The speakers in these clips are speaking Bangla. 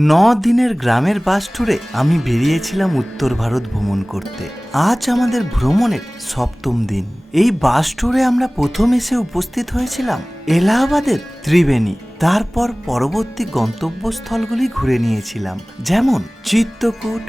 ন দিনের গ্রামের বাস ট্যুরে আমি বেরিয়েছিলাম উত্তর ভারত ভ্রমণ করতে। আজ আমাদের ভ্রমণের সপ্তম দিন। এই বাস ট্যুরে আমরা প্রথম এসে উপস্থিত হয়েছিলাম এলাহাবাদের ত্রিবেণী। তারপর পরবর্তী গন্তব্যস্থলগুলি ঘুরে নিয়েছিলাম, যেমন চিত্তকূট,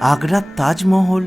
আগ্রার তাজমহল,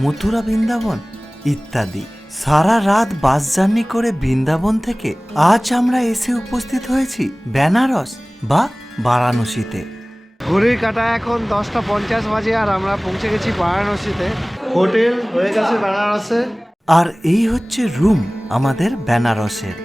মথুরা বৃন্দাবন ইত্যাদি। সারা রাত বাস জার্নি করে বৃন্দাবন থেকে আজ আমরা এসে উপস্থিত হয়েছি বেনারস বা বারাণসীতে। ঘড়ির কাটা এখন দশটা পঞ্চাশ বাজে আর আমরা পৌঁছে গেছি বারাণসীতে। হোটেল হয়ে গেছে বেনারসে আর এই হচ্ছে রুম আমাদের বেনারসের।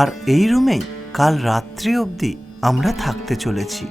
আর এই রুমেই কাল রাত্রি অবধি আমরা থাকতে চলেছি।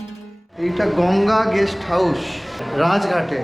এইটা গঙ্গা গেস্ট হাউস রাজঘাটে।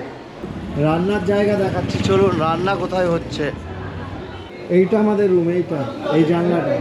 রান্নার জায়গা দেখাচ্ছি চলুন রান্না কোথায় হচ্ছে। এইটা আমাদের রুম এইটা এই জানলাটা।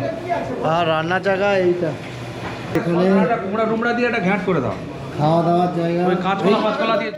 আর রান্নার জায়গা এইটা। এখানে কুমড়া টুমড়া দিয়ে একটা ঘ্যাট করে দাও। খাওয়া দাওয়ার জায়গা ওই কাঁচকলা ফাঁচকলা দিয়ে।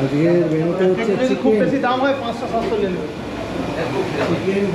আজকে মেনুতে হচ্ছে চিকেন দাম হয়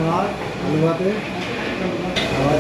ভাত আলু ভাতে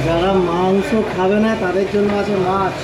যারা মাংস খাবে না তাদের জন্য আছে মাছ।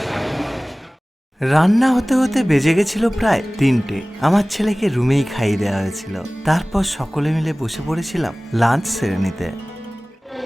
রান্না হতে হতে বেজে গেছিল প্রায় তিনটে। আমার ছেলেকে রুমেই খাইয়ে দেওয়া হয়েছিল। তারপর সকলে মিলে বসে পড়েছিলাম লাঞ্চ সেরে নিতে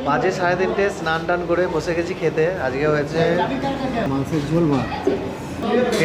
বাজে সাড়ে তিনটে স্নান টান করে বসে গেছি খেতে। আজকে হয়েছে মাংসের ঝোল ভাত।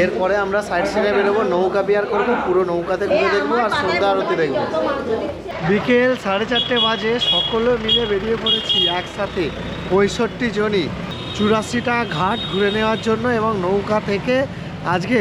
এরপরে আমরা সাইড সিনে বেরোবো নৌকা বিহার করব পুরো নৌকাতে ঘুরে দেখব আর সন্ধ্যা আরতি দেখব। বিকেল সাড়ে চারটে বাজে সকলে মিলে বেরিয়ে পড়েছি একসাথে পঁয়ষট্টি জনই। চুরাশিটা ঘাট ঘুরে নেওয়ার জন্য এবং নৌকা থেকে আজকে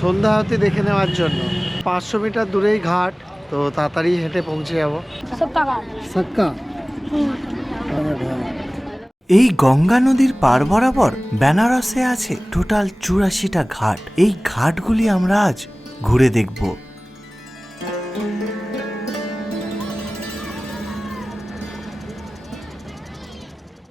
সন্ধ্যা আরতি দেখে নেওয়ার জন্য। পাঁচশো মিটার দূরেই ঘাট তো তাড়াতাড়ি হেঁটে পৌঁছে যাব। সাক্কা এই গঙ্গা নদীর পার বরাবর বেনারসে আছে টোটাল চুরাশিটা ঘাট। এই ঘাটগুলি আমরা আজ ঘুরে দেখব।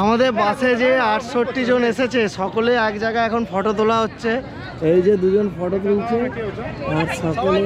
আমাদের বাসে যে আটষট্টি জন এসেছে সকলে এক জায়গায় এখন ফটো তোলা হচ্ছে। এই যে দুজন ফটো তুলছে আর সকলে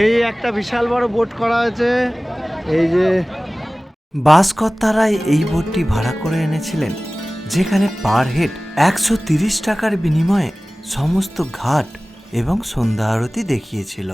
এই একটা বিশাল বড় বোট করা হয়েছে। এই যে বাসকর্তারাই এই বোটটি ভাড়া করে এনেছিলেন, যেখানে পার হেড একশো তিরিশ টাকার বিনিময়ে সমস্ত ঘাট এবং সন্ধ্যা আরতি দেখিয়েছিল।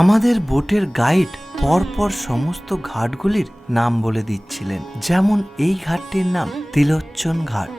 আমাদের বোটের গাইড পরপর সমস্ত ঘাটগুলির নাম বলে দিচ্ছিলেন। যেমন এই ঘাটটির নাম তিলোচ্চন ঘাট।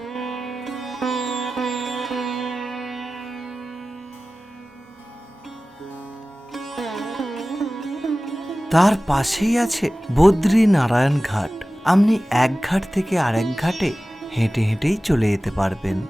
তার পাশেই আছে বদ্রী নারায়ণ ঘাট। আপনি এক ঘাট থেকে আরেক ঘাটে হেঁটে হেঁটেই চলে যেতে পারবেন।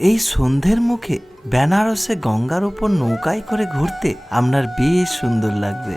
এই সন্ধ্যের মুখে বেনারসে গঙ্গার ওপর নৌকায় করে ঘুরতে আপনার বেশ সুন্দর লাগবে।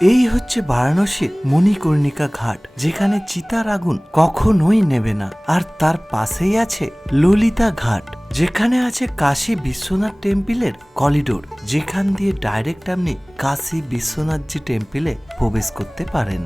এই হচ্ছে বারাণসীর মণিকর্ণিকা ঘাট, যেখানে চিতার আগুন কখনোই নেবে না। আর তার পাশেই আছে ললিতা ঘাট, যেখানে আছে কাশী বিশ্বনাথ টেম্পলের করিডোর যেখান দিয়ে ডাইরেক্ট আপনি কাশী বিশ্বনাথজি টেম্পলে প্রবেশ করতে পারেন।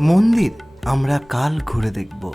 মন্দির আমরা কাল ঘুরে দেখব।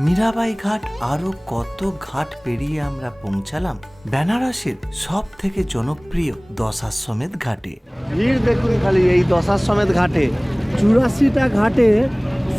মীরাবাই ঘাট আরও কত ঘাট পেরিয়ে আমরা পৌঁছালাম? বেনারসের সব থেকে জনপ্রিয় দশাশ্বমেধ ঘাটে। ভিড় দেখুন খালি এই দশার সমেত ঘাটে। চুরাশিটা ঘাটে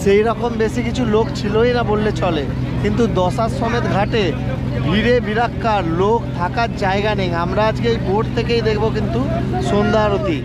সেই রকম বেশি কিছু লোক ছিলই না বললে চলে। কিন্তু দশার সমেত ঘাটে ভিড়ে বিরাক্কার লোক থাকার জায়গা নেই। আমরা আজকে এই বোট থেকেই দেখব কিন্তু সন্ধ্যা আরতি।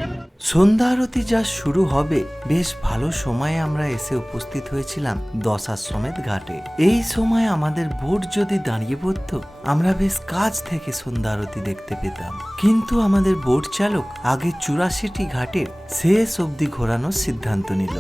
সন্ধ্যা আরতি যা শুরু হবে, বেশ ভালো সময়ে আমরা এসে উপস্থিত হয়েছিলাম দশাশ্বমেধ ঘাটে। এই সময় আমাদের বোট যদি দাঁড়িয়ে পড়তো, আমরা বেশ কাছ থেকে সন্ধ্যা আরতি দেখতে পেতাম। কিন্তু আমাদের বোট চালক আগে চুরাশিটি ঘাটের শেষ অবধি ঘোরানোর সিদ্ধান্ত নিল।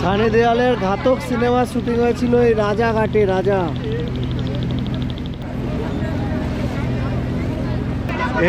সানে দেয়ালের ঘাতক সিনেমা শুটিং হয়েছিল এই রাজা ঘাটে রাজা।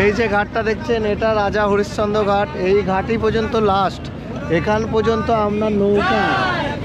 এই যে ঘাটটা দেখছেন এটা রাজা হরিশ্চন্দ্র ঘাট। এই ঘাটই পর্যন্ত লাস্ট এখান পর্যন্ত আপনার নৌকা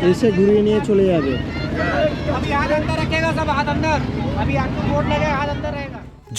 এসে ঘুরিয়ে নিয়ে চলে যাবে।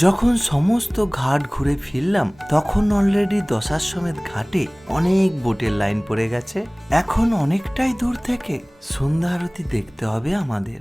যখন সমস্ত ঘাট ঘুরে ফিরলাম তখন অলরেডি দশাশ্বমেধ ঘাটে অনেক বোটের লাইন পড়ে গেছে। এখন অনেকটাই দূর থেকে সন্ধ্যা আরতি দেখতে হবে আমাদের।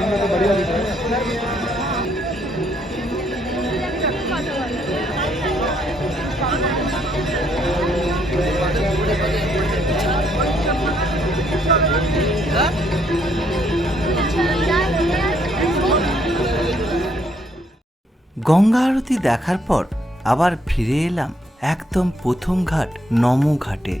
গঙ্গা আরতি দেখার পর আবার ফিরে এলাম একদম প্রথম ঘাট, নমো ঘাটে।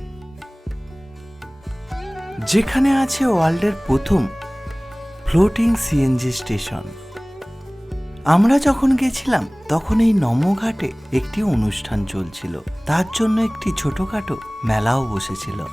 যেখানে আছে ওয়ার্ল্ডের প্রথম ফ্লোটিং সিএনজি স্টেশন। আমরা যখন গেছিলাম, তখন এই নমো ঘাটে একটি অনুষ্ঠান চলছিল। তার জন্য একটি ছোটখাটো মেলাও বসেছিল।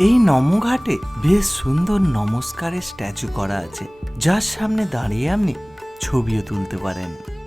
এই নমো ঘাটে বেশ সুন্দর নমস্কারের স্ট্যাচু করা আছে। যার সামনে দাঁড়িয়ে আপনি ছবিও তুলতে পারেন।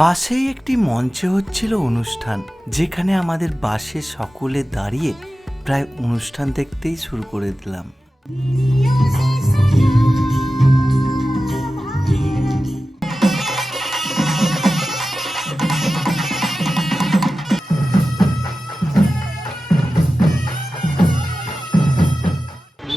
পাশেই একটি মঞ্চে হচ্ছিল অনুষ্ঠান, যেখানে আমাদের বাসে সকলে দাঁড়িয়ে প্রায় অনুষ্ঠান দেখতেই শুরু করে দিলাম।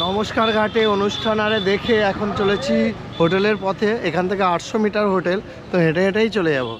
নমস্কার ঘাটে, অনুষ্ঠান আরে দেখে এখন চলেছি হোটেলের পথে, এখান থেকে আটশো মিটার হোটেল, তো হেঁটে হেঁটেই চলে যাব।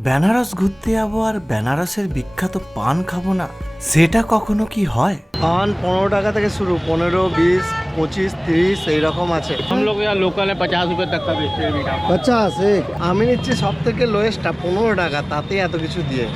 বেনারস ঘুরতে যাবো আর বেনারসের বিখ্যাত পান খাবো না সেটা কখনো কি হয় পান পনেরো টাকা থেকে শুরু পনেরো বিশ পঁচিশ তিরিশ এইরকম আছে हम लोग यहाँ लोकल है पचास रुपये तक का बेचते हैं मीठा পঞ্চাশ এক আমি নিচ্ছি সব থেকে লোয়েস্টটা পনেরো টাকা তাতেই এত কিছু দিয়ে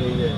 এই যে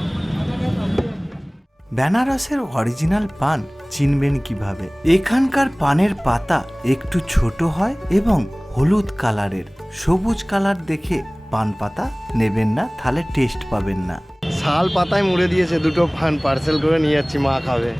বেনারসের অরিজিনাল পান চিনবেন কিভাবে এখানকার পানের পাতা একটু ছোট হয় এবং হলুদ কালারের সবুজ কালার দেখে পান পাতা নেবেন না তাহলে টেস্ট পাবেন না। শাল পাতায় মুড়ে দিয়েছে দুটো পান পার্সেল করে নিয়ে যাচ্ছি মা খাবে।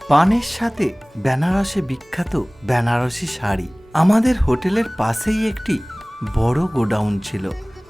পানের সাথে বেনারসে বিখ্যাত বেনারসি শাড়ি। আমাদের হোটেলের পাশেই একটি বড় গোডাউন ছিল।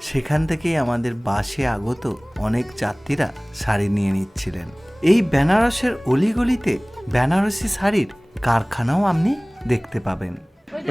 সেখান থেকেই আমাদের বাসে আগত অনেক যাত্রীরা শাড়ি নিয়ে নিচ্ছিলেন। এই বেনারসের অলিগলিতে বেনারসি শাড়ির কারখানাও আপনি দেখতে পাবেন।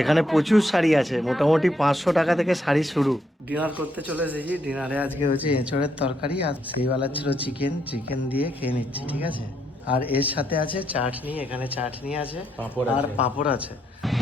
এখানে প্রচুর শাড়ি আছে মোটামুটি পাঁচশো টাকা থেকে শাড়ি শুরু। ডিনার করতে চলে এসেছি। ডিনারে আজকে হচ্ছে এঁচড়ের তরকারি আর সেই বেলা ছিল চিকেন। চিকেন দিয়ে খেয়ে নিচ্ছি ঠিক আছে? আর এর সাথে আছে চাটনি এখানে চাটনি আছে পাঁপড় আর পাঁপড় আছে।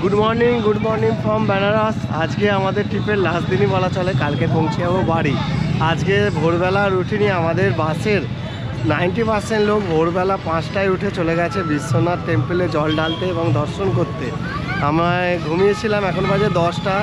Good morning good morning from Benaras আজকে আমাদের ট্রিপের লাস্ট দিনই বলা চলে কালকে পৌঁছে যাব বাড়ি। আজকে ভোরবেলা রুটিনি আমাদের বাসের নাইনটি পার্সেন্ট লোক ভোরবেলা পাঁচটায় উঠে চলে গেছে বিশ্বনাথ টেম্পলে জল ঢালতে এবং দর্শন করতে। আমায় ঘুমিয়েছিলাম এখন বাজে দশটা।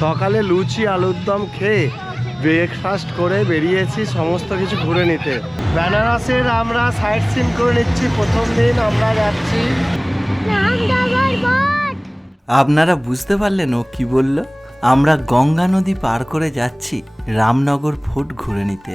সকালে লুচি আলুর দম খেয়ে ব্রেকফাস্ট করে বেরিয়েছি সমস্ত কিছু ঘুরে নিতে। বেনারসের আমরা সাইট সিন করে নিচ্ছি প্রথম দিন আমরা যাচ্ছি। আপনারা বুঝতে পারলেন ও কি বলল? আমরা গঙ্গা নদী পার করে যাচ্ছি রামনগর ফোর্ট ঘুরে নিতে।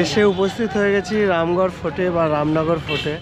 এসে উপস্থিত হয়ে গেছি রামগড় ফোর্টে বা রামনগর ফোর্টে।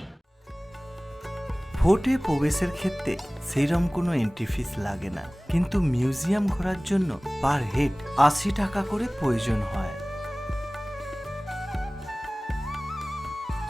ফোর্টে প্রবেশের ক্ষেত্রে সেইরকম কোনো এন্ট্রি ফিস লাগে না। কিন্তু মিউজিয়াম ঘোরার জন্য পার হেড আশি টাকা করে প্রয়োজন হয়।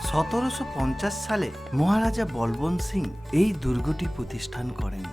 সতেরোশো পঞ্চাশ সালে মহারাজা বলবন্ত সিং এই দুর্গটি প্রতিষ্ঠান করেন।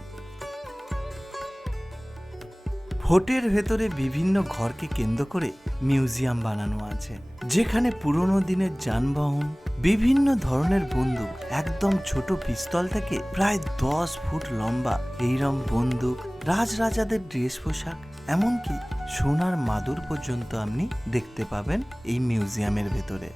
ফোর্টের ভেতরে বিভিন্ন ঘরকে কেন্দ্র করে মিউজিয়াম বানানো আছে, যেখানে পুরনো দিনের যানবাহন বিভিন্ন ধরনের বন্দুক, একদম ছোট পিস্তল থেকে প্রায় দশ ফুট লম্বা। এইরম বন্দুক, রাজরাজাদের ড্রেস পোশাক, এমনকি সোনার মাদুর পর্যন্ত আপনি দেখতে পাবেন এই মিউজিয়ামের ভেতরে।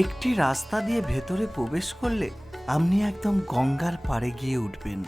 একটি রাস্তা দিয়ে ভেতরে প্রবেশ করলে আপনি একদম গঙ্গার পাড়ে গিয়ে উঠবেন।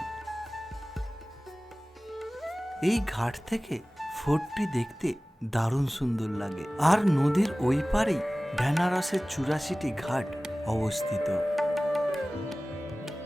এই ঘাট থেকে ফোর্টটি দেখতে দারুণ সুন্দর লাগে। আর নদীর ওই পারেই বেনারসের চুরাশিটি ঘাট অবস্থিত।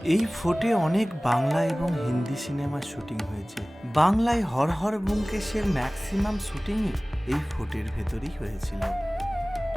এই ফোর্টে অনেক বাংলা এবং হিন্দি সিনেমার শুটিং হয়েছে। বাংলায় হর হর ব্যোমকেশের ম্যাক্সিমাম শুটিংই এই ফোর্টের ভেতরেই হয়েছিল।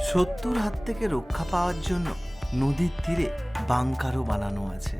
শত্রুর হাত থেকে রক্ষা পাওয়ার জন্য নদীর তীরে বাংকারও বানানো আছে।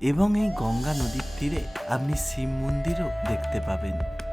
এবং এই গঙ্গা নদীর তীরে আপনি শিব মন্দিরও দেখতে পাবেন।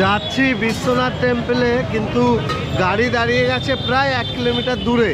যাচ্ছি বিশ্বনাথ টেম্পলে কিন্তু গাড়ি দাঁড়িয়ে গেছে প্রায় এক কিলোমিটার দূরে।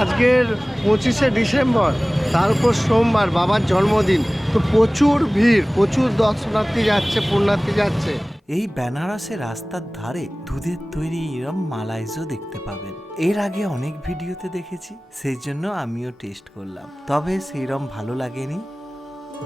আজকের পঁচিশে ডিসেম্বর, তার উপর সোমবার, বাবার জন্মদিন। তো প্রচুর ভিড়, প্রচুর দর্শনার্থী যাচ্ছে, পুণ্যার্থী যাচ্ছে। এই বেনারসের রাস্তার ধারে দুধের তৈরি এরম মালাইজও দেখতে পাবেন। এর আগে অনেক ভিডিওতে দেখেছি, সেই জন্য আমিও টেস্ট করলাম। তবে সেইরম ভালো লাগেনি।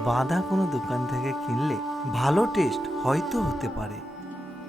বাঁধা কোনো দোকান থেকে কিনলে ভালো টেস্ট হয়তো হতে পারে।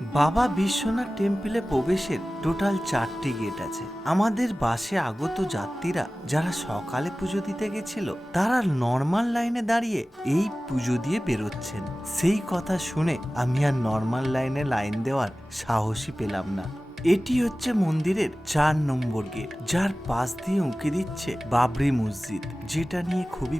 বাবা বিশ্বনাথ টেম্পলে প্রবেশের টোটাল চারটি গেট আছে। আমাদের বাসে আগত যাত্রীরা যারা সকালে পুজো দিতে গেছিল, তারা নর্মাল লাইনে দাঁড়িয়ে এই পুজো দিয়ে বেরোচ্ছেন। সেই কথা শুনে আমি আর নর্মাল লাইনে লাইন দেওয়ার সাহসই পেলাম না। এটি হচ্ছে মন্দিরের চার নম্বর গেট, যার পাশ দিয়ে উঁকে দিচ্ছে বাবরি মসজিদ, যেটা নিয়ে খুবই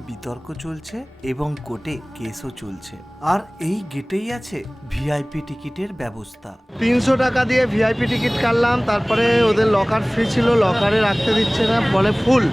বিতর্ক চলছে এবং কোর্টে কেসও চলছে। আর এই গেটেই আছে ভিআইপি টিকিটের ব্যবস্থা। তিনশো টাকা দিয়ে ভিআইপি টিকিট কাটলাম, তারপরে ওদের লকার ফ্রি ছিল, লকারে রাখতে দিচ্ছে না, বলে ফুল।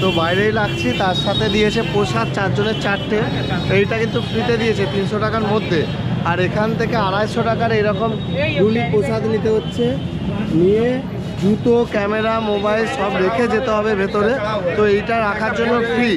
তো বাইরেই রাখছি, তার সাথে দিয়েছে প্রসাদ, চারজনের চারটে। এইটা কিন্তু ফ্রিতে দিয়েছে তিনশো টাকার মধ্যে। আর এখান থেকে আড়াইশো টাকার এরকম গুলি প্রসাদ নিতে হচ্ছে। নিয়ে জুতো, ক্যামেরা, মোবাইল সব রেখে যেতে হবে ভেতরে। তো এইটা রাখার জন্য ফ্রি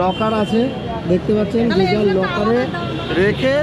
লকার আছে। দেখতে পাচ্ছেন লকারে রেখে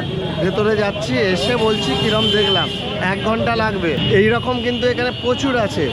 ভেতরে যাচ্ছি, এসে বলছি কিরম দেখলাম। এক ঘণ্টা লাগবে। এই রকম কিন্তু এখানে প্রচুর আছে।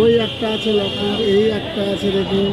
ওই একটা আছে লকার এই একটা আছে দেখুন।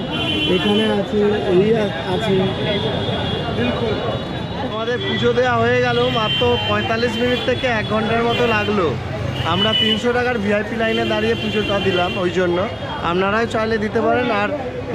এখানে আছে, এই আছে। আমাদের পুজো দেওয়া হয়ে গেল, মাত্র পঁয়তাল্লিশ মিনিট থেকে এক ঘণ্টার মতো লাগল। আমরা তিনশো টাকার ভিআইপি লাইনে দাঁড়িয়ে পুজোটা দিলাম ওই জন্য। আপনারাও চাইলে দিতে পারেন আর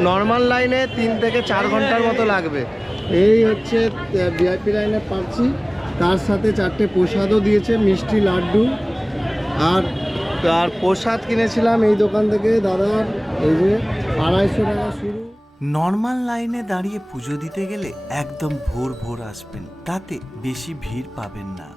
নর্মাল লাইনে তিন থেকে চার ঘণ্টার মতো লাগবে। এই হচ্ছে ভিআইপি লাইনে পাচ্ছি তার সাথে চারটে প্রসাদও দিয়েছে মিষ্টি লাড্ডু। আর আর প্রসাদ কিনেছিলাম এই দোকান থেকে দাদার এই যে আড়াইশো টাকা শুরু। নর্মাল লাইনে দাঁড়িয়ে পুজো দিতে গেলে একদম ভোর ভোর আসবেন তাতে বেশি ভিড় পাবেন না।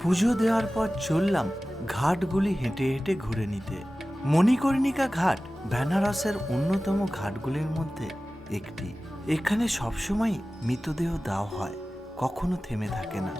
পুজো দেওয়ার পর চললাম ঘাটগুলি হেঁটে হেঁটে ঘুরে নিতে। মণিকর্ণিকা ঘাট বেনারসের অন্যতম ঘাটগুলির মধ্যে একটি। এখানে সবসময় মৃতদেহ দেওয়া হয়, কখনো থেমে থাকে না।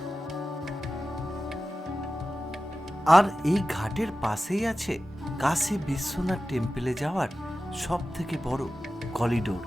আর এই ঘাটের পাশেই আছে কাশী বিশ্বনাথ টেম্পলে যাওয়ার সব থেকে বড় করিডোর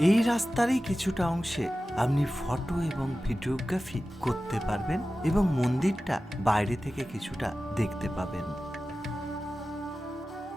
এই রাস্তারই কিছুটা অংশে আপনি ফটো এবং ভিডিওগ্রাফি করতে পারবেন এবং মন্দিরটা বাইরে থেকে কিছুটা দেখতে পাবেন।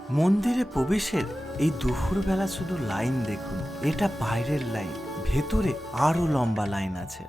মন্দিরে প্রবেশের এই দুপুরবেলা শুধু লাইন দেখুন, এটা বাইরের লাইন, ভেতরে আরও লম্বা লাইন আছে।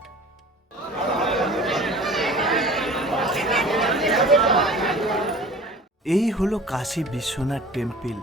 এই হলো কাশী বিশ্বনাথ টেম্পল।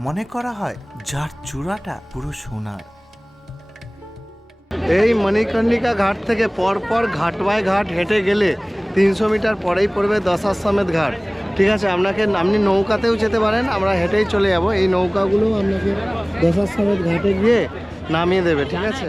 মনে করা হয় যার চূড়াটা পুরো সোনার। এই মণিকর্ণিকা ঘাট থেকে পরপর ঘাট বাই ঘাট হেঁটে গেলে তিনশো মিটার পরেই পড়বে দশাশ্বমেধ ঘাট। ঠিক আছে, আপনাকে আপনি নৌকাতেও যেতে পারেন, আমরা হেঁটেই চলে যাব। এই নৌকাগুলো আপনাকে দশাশ্বমেধ ঘাটে গিয়ে নামিয়ে দেবে, ঠিক আছে?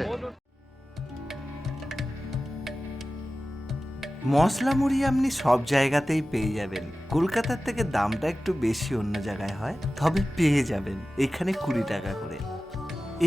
মশলা মুড়ি আপনি সব জায়গাতেই পেয়ে যাবেন। কলকাতার থেকে দামটা একটু বেশি অন্য জায়গায় হয়, তবে পেয়ে যাবেন, এখানে কুড়ি টাকা করে।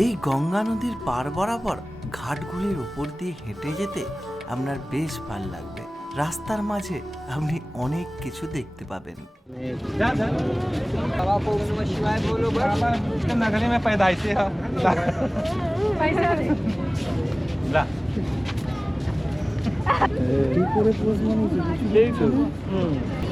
এই গঙ্গা নদীর পার বরাবর ঘাটগুলির ওপর দিয়ে হেঁটে যেতে আপনার বেশ ভালো লাগবে। রাস্তার মাঝে আপনি অনেক কিছু দেখতে পাবেন।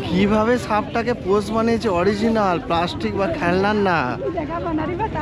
কীভাবে সাপটাকে পোষ বানিয়েছে অরিজিনাল প্লাস্টিক বা খেলনার না?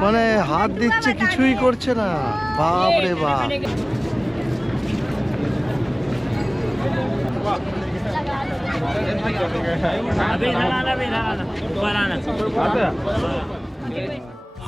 মানে হাত দিচ্ছে, কিছুই করছে না। বাপ রে বাপ।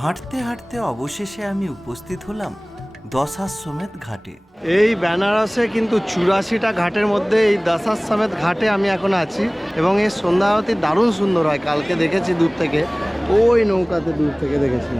হাঁটতে হাঁটতে অবশেষে আমি উপস্থিত হলাম। দশাশ্বমেধ ঘাটে। এই বেনারসে কিন্তু চুরাশিটা ঘাটের মধ্যে এই দশাশ্বমেধ ঘাটে আমি এখন আছি এবং এই সন্ধ্যাবতী দারুণ সুন্দর হয় কালকে দেখেছি দূর থেকে। ওই নৌকাতে দূর থেকে দেখেছি।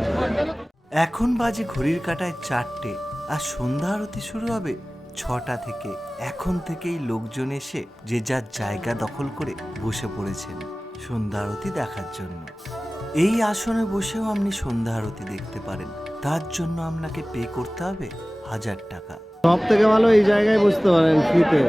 এখন বাজে ঘড়ির কাটায় চারটে আর সন্ধ্যা আরতি শুরু হবে ছটা থেকে। এখন থেকেই লোকজন এসে যে যার জায়গা দখল করে বসে পড়েছেন সন্ধ্যা আরতি দেখার জন্য। এই আসনে বসেও আপনি সন্ধ্যা আরতি দেখতে পারেন। তার জন্য আপনাকে পে করতে হবে হাজার টাকা। সব থেকে ভালো এই জায়গায় বুঝতে পারেন ফ্রিতে।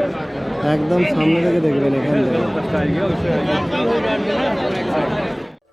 একদম সামনে থেকে দেখবেন এখান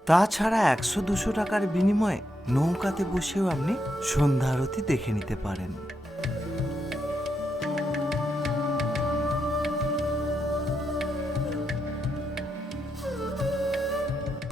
তাছাড়া একশো দুশো টাকার বিনিময়ে নৌকাতে বসেও আপনি সন্ধ্যা আরতি দেখে নিতে পারেন।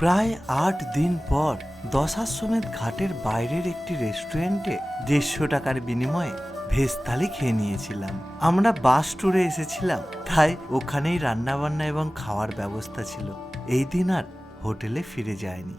প্রায় আট দিন পর দশাশ্বমেধ ঘাটের বাইরের একটি রেস্টুরেন্টে দেড়শো টাকার বিনিময়ে ভেজ খেয়ে নিয়েছিলাম। আমরা বাস ট্যুরে এসেছিলাম, তাই ওখানেই রান্নাবান্না এবং খাওয়ার ব্যবস্থা ছিল। এই দিন আর হোটেলে ফিরে যায়নি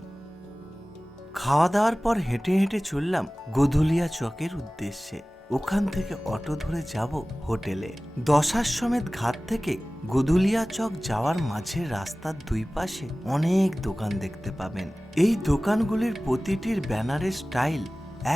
খাওয়া দাওয়ার পর হেঁটে হেঁটে চললাম গোধুলিয়া চকের উদ্দেশ্যে। ওখান থেকে অটো ধরে যাব হোটেলে। দশাশ্বমেধ ঘাট থেকে গোধুলিয়া চক যাওয়ার মাঝের রাস্তার দুই পাশে অনেক দোকান দেখতে পাবেন। এই দোকানগুলির প্রতিটির ব্যানারের স্টাইল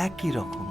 একই রকম।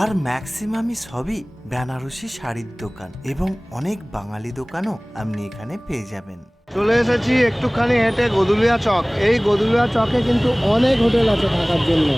আর ম্যাক্সিমামই সবই বেনারসি শাড়ির দোকান এবং অনেক বাঙালি দোকানও আপনি এখানে পেয়ে যাবেন। চলে এসেছি একটুখানি হেঁটে গদুলিয়া চক। এই গদুলিয়া চকে কিন্তু অনেক হোটেল আছে থাকার জন্য।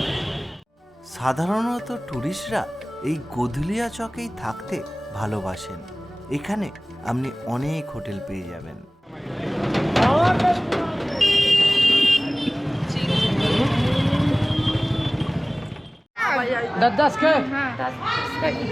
সাধারণত ট্যুরিস্টরা এই গোধুলিয়া চকেই থাকতে ভালোবাসেন। এখানে আপনি অনেক হোটেল পেয়ে যাবেন।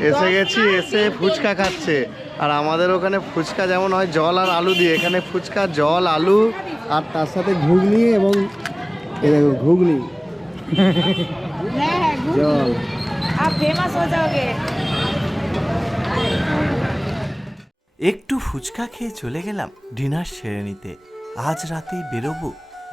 এসে গেছি এসে ফুচকা খাচ্ছে। আর আমাদের ওখানে ফুচকা যেমন হয় জল আর আলু দিয়ে। এখানে ফুচকা জল আলু আর তার সাথে ঘুগনি এবং ঘুগনি। জল। आप फेमस हो जाओगे একটু ফুচকা খেয়ে চলে গেলাম ডিনার সেরে নিতে আজ রাতেই বেরোবো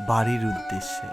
বাড়ির উদ্দেশ্যে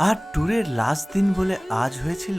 আর ট্যুরের লাস্ট দিন বলে আজ হয়েছিল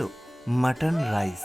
মাটন রাইস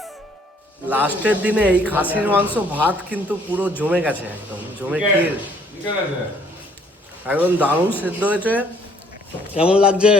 লাস্টের দিনে এই খাসির মাংস ভাত কিন্তু পুরো জমে গেছে একদম জমে ক্ষীর একদম দারুণ সেদ্ধ হয়েছে কেমন লাগছে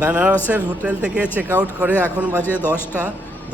বেনারসের হোটেল থেকে চেক আউট করে এখন বাজে দশটা।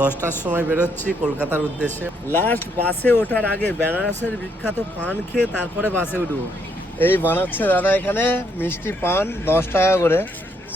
দশটার সময় বেরোচ্ছি কলকাতার উদ্দেশ্যে। লাস্ট বাসে ওঠার আগে বেনারসের বিখ্যাত পান খেয়ে তারপরে বাসে উঠবো। এই বানাচ্ছে দাদা এখানে মিষ্টি পান দশ টাকা করে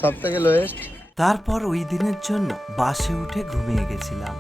সব থেকে লোয়েস্ট তারপর ওই দিনের জন্য বাসে উঠে ঘুমিয়ে গেছিলাম।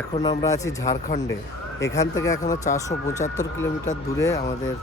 এখন আমরা আছি ঝাড়খণ্ডে। এখান থেকে এখনও চারশো পঁচাত্তর কিলোমিটার দূরে আমাদের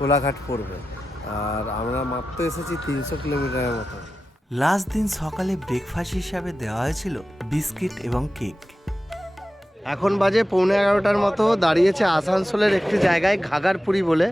কোলাঘাট পড়বে। আর আমরা মাত্র এসেছি তিনশো কিলোমিটারের মতো। লাস্ট দিন সকালে ব্রেকফাস্ট হিসাবে দেওয়া হয়েছিল বিস্কিট এবং কেক। এখন বাজে পৌনে এগারোটার মতো। দাঁড়িয়েছে আসানসোলের একটি জায়গায় ঘাগারপুরি বলে।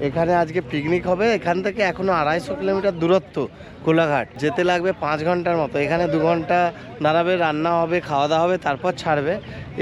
এখানে আজকে পিকনিক হবে। এখান থেকে এখনও আড়াইশো কিলোমিটার দূরত্ব কোলাঘাট। যেতে লাগবে পাঁচ ঘণ্টার মতো। এখানে দু ঘণ্টা দাঁড়াবে রান্না হবে খাওয়া দাওয়া হবে তারপর ছাড়বে।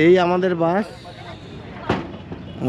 এই আমাদের বাস।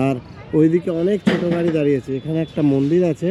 আর ওইদিকে অনেক ছোট গাড়ি দাঁড়িয়েছে, এখানে একটা মন্দির আছে।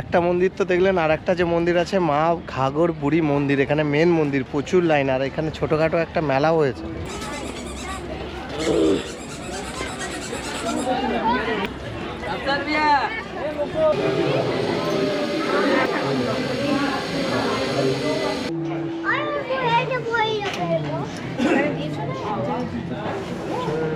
একটা মন্দির তো দেখলেন আর একটা যে মন্দির আছে, মা ঘাগর বুড়ি মন্দির, এখানে মেন মন্দির, প্রচুর লাইন আর এখানে ছোটোখাটো একটা মেলা হয়েছে।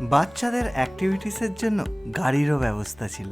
বাচ্চাদের অ্যাক্টিভিটিসের জন্য গাড়িরও ব্যবস্থা ছিল।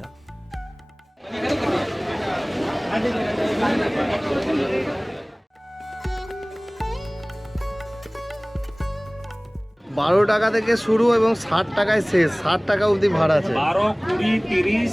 বারো টাকা থেকে শুরু এবং ষাট টাকায় শেষ। ষাট টাকা অবধি ভাড়া আছে। বারো কুড়ি তিরিশ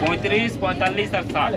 পঁয়ত্রিশ পঁয়তাল্লিশ আর ষাট।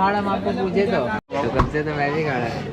ভাড়া মাপ বুঝে দাও।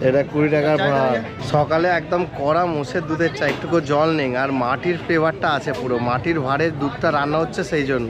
এটা কুড়ি টাকার ভাড়। সকালে একদম কড়া মোষের দুধের চা একটুকু জল নেই আর মাটির ফ্লেভারটা আছে পুরো। মাটির ভাড়ের দুধটা রান্না হচ্ছে সেই জন্য।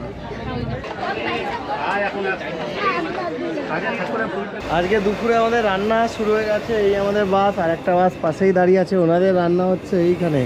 আজকে দুপুরে আমাদের রান্না শুরু হয়ে গেছে এই আমাদের বাস আর একটা বাস পাশেই দাঁড়িয়ে আছে। ওনাদের রান্না হচ্ছে এইখানে।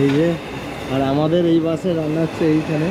এই যে আর আমাদের এই বাসে রান্না হচ্ছে এইখানে।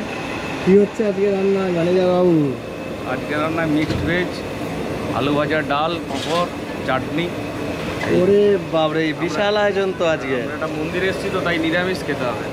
কি হচ্ছে আজকে রান্না ম্যানেজার বাবু? আজকে রান্না মিক্সড ভেজ আলু ভাজা ডাল পাঁপড় চাটনি। ওরে বাবরে বিশাল আয়োজন তো আজকে। একটা মন্দিরে এসেছি তো তাই নিরামিষ খেতে হবে।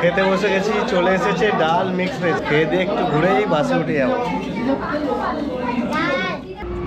খেতে বসে গেছি চলে এসেছে ডাল মিক্স ভেজ খেয়ে দিয়ে একটু ঘুরেই বাসে উঠে যাব।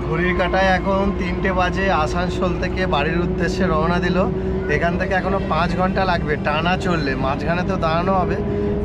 ঘড়ির কাটায় এখন তিনটে বাজে আসানসোল থেকে বাড়ির উদ্দেশ্যে রওনা দিল। এখান থেকে এখনও পাঁচ ঘণ্টা লাগবে টানা চললে। মাঝখানে তো দাঁড়ানো হবে।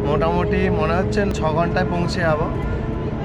মোটামুটি মনে হচ্ছে ছ ঘন্টায় পৌঁছে যাব।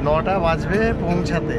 নটা বাজবে পৌঁছাতে।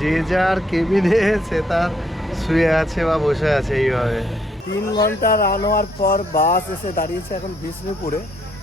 যে যার কেবিনে সে তার শুয়ে আছে বা বসে আছে এইভাবে। তিন ঘণ্টা রান হওয়ার পর বাস এসে দাঁড়িয়েছে এখন বিষ্ণুপুরে।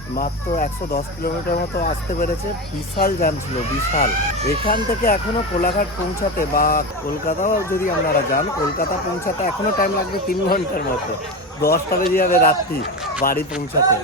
মাত্র একশো দশ কিলোমিটার মতো আসতে পেরেছে। বিশাল জ্যাম ছিল, বিশাল। এখান থেকে এখনও কোলাঘাট পৌঁছাতে বা কলকাতাও যদি আপনারা যান, কলকাতা পৌঁছাতে এখনও টাইম লাগবে তিন ঘণ্টার মতো। দশটা বেজে যাবে রাত্রি বাড়ি পৌঁছাতে।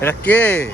এটা কে?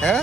হ্যাঁ?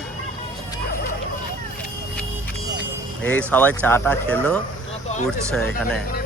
এই সবাই চাটা খেলো, উঠছে এখানে।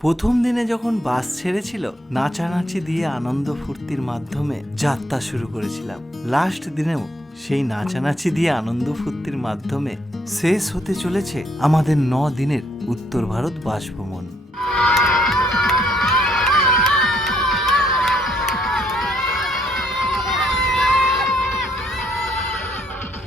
প্রথম দিনে যখন বাস ছেড়েছিল, নাচানাচি দিয়ে আনন্দ ফুর্তির মাধ্যমে যাত্রা শুরু করেছিলাম। লাস্ট দিনেও সেই নাচানাচি দিয়ে আনন্দ ফুর্তির মাধ্যমে শেষ হতে চলেছে আমাদের ন দিনের উত্তর ভারত বাস ভ্রমণ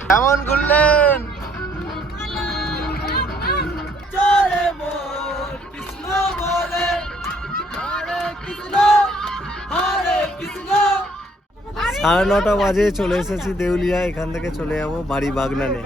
কেমন ঘুরলেন সাড়ে নটা বাজে চলে এসেছি দেউলিয়া এখান থেকে চলে যাব বাড়ি বাগনানে।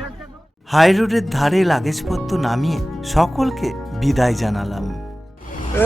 হাই রোডের ধারে লাগেজপত্র নামিয়ে সকলকে বিদায় জানালাম।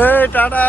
এই টাটা!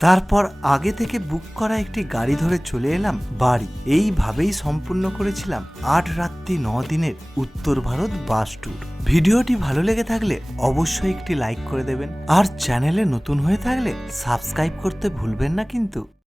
তারপর আগে থেকে বুক করা একটি গাড়ি ধরে চলে এলাম বাড়ি। এইভাবেই সম্পূর্ণ করেছিলাম আট রাত্রি ন দিনের উত্তর ভারত বাস ট্যুর ভিডিওটি ভালো লেগে থাকলে অবশ্যই একটি লাইক করে দেবেন। আর চ্যানেলে নতুন হয়ে থাকলে সাবস্ক্রাইব করতে ভুলবেন না কিন্তু।